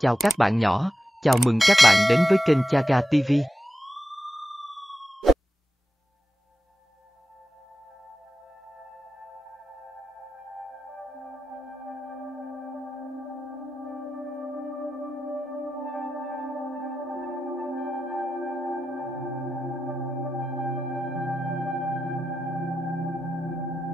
Chào các bạn nhỏ, chào mừng các bạn đến với kênh Chaga TV.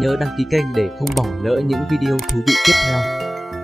Nhớ đăng ký kênh để không bỏ lỡ những video thú vị tiếp theo.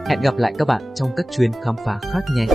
Hẹn gặp lại các bạn trong các chuyến khám phá khác nhé.